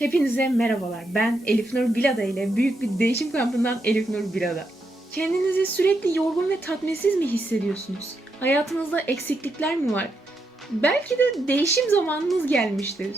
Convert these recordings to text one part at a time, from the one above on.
Hepinize merhabalar. Ben Elif Nur Bilada ile büyük bir değişim kampından Elif Nur Bilada. Kendinizi sürekli yorgun ve tatminsiz mi hissediyorsunuz? Hayatınızda eksiklikler mi var? Belki de değişim zamanınız gelmiştir.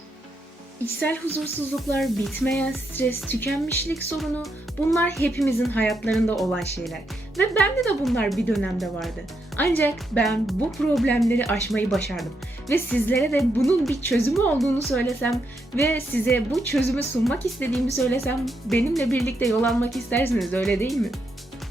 İçsel huzursuzluklar, bitmeyen stres, tükenmişlik sorunu bunlar hepimizin hayatlarında olan şeyler. Ve bende de bunlar bir dönemde vardı. Ancak ben bu problemleri aşmayı başardım. Ve sizlere de bunun bir çözümü olduğunu söylesem ve size bu çözümü sunmak istediğimi söylesem benimle birlikte yol almak istersiniz öyle değil mi?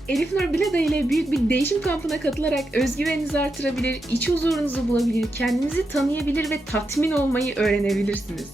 Elif Nur Bilada ile büyük bir değişim kampına katılarak özgüveninizi artırabilir, iç huzurunuzu bulabilir, kendinizi tanıyabilir ve tatmin olmayı öğrenebilirsiniz.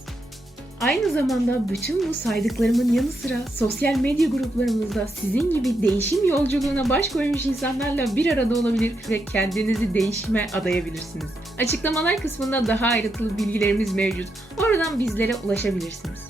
Aynı zamanda bütün bu saydıklarımın yanı sıra sosyal medya gruplarımızda sizin gibi değişim yolculuğuna baş koymuş insanlarla bir arada olabilir ve kendinizi değişime adayabilirsiniz. Açıklamalar kısmında daha ayrıntılı bilgilerimiz mevcut. Oradan bizlere ulaşabilirsiniz.